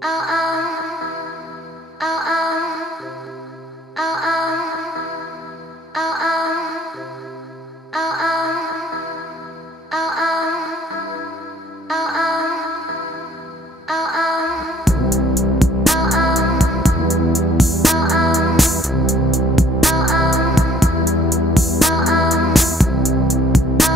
啊啊